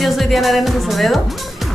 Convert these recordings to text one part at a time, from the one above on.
Yo soy Diana Arenas Acevedo.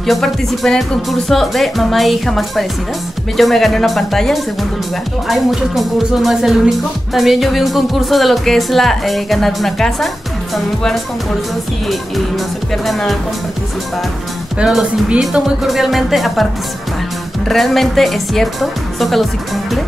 Yo participé en el concurso de Mamá e Hija Más Parecidas. Yo me gané una pantalla en segundo lugar. Hay muchos concursos, no es el único. También yo vi un concurso de lo que es la eh, ganar una casa. Son muy buenos concursos y, y no se pierde nada con participar. Pero los invito muy cordialmente a participar. Realmente es cierto, Zócalo sí cumple.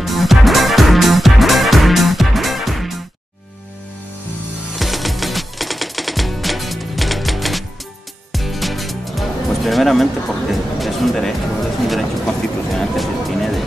Primeramente porque es un derecho, es un derecho constitucional que se tiene de,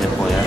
de poder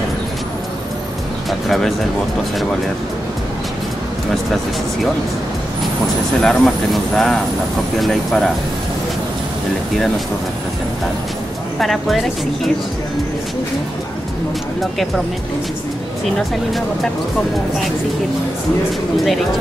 a través del voto hacer valer nuestras decisiones. Pues es el arma que nos da la propia ley para elegir a nuestros representantes. Para poder exigir lo que promete. Si no salimos a votar, ¿cómo va a exigir sus derechos?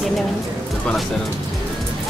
Tiene uno. Para hacer,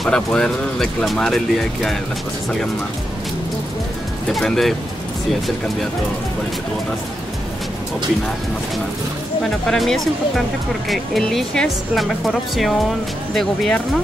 para poder reclamar el día que las cosas salgan mal. Depende si es el candidato por el que tú votas. Opinar más que nada. Bueno, para mí es importante porque eliges la mejor opción de gobierno,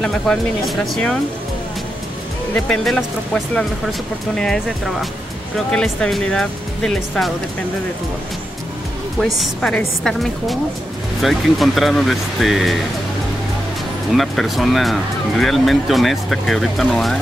la mejor administración, depende de las propuestas, las mejores oportunidades de trabajo. Creo que la estabilidad del Estado depende de tu voto. Pues para estar mejor. Pues hay que encontrar este, una persona realmente honesta que ahorita no hay,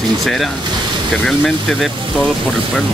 sincera, que realmente dé todo por el pueblo.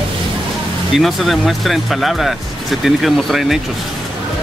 Y no se demuestra en palabras, se tiene que demostrar en hechos,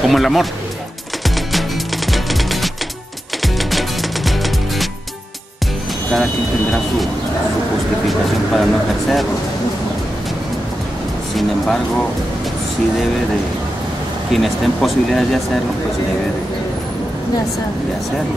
como el amor. Cada quien tendrá su, justificación para no ejercerlo. Sin embargo, sí debe de, quien esté en posibilidades de hacerlo, pues debe de, de hacerlo.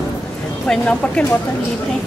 Pues no, porque el voto es libre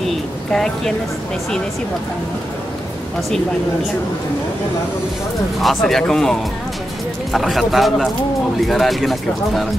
y cada quien decide si vota o no, o si lo anula. Ah, sería como a rajatabla obligar a alguien a que votara.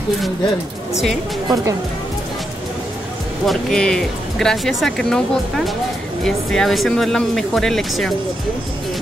¿Sí? ¿Por qué? Porque gracias a que no votan, este, a veces no es la mejor elección.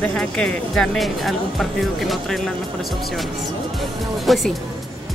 Deja que gane algún partido que no trae las mejores opciones. Pues sí.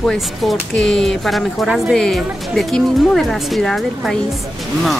Pues porque para mejoras de, de aquí mismo, de la ciudad, del país. No,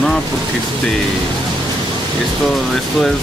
no, porque este, esto, esto es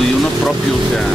de uno propio, o sea,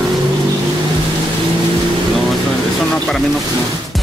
no, eso, eso no, para mí no, no.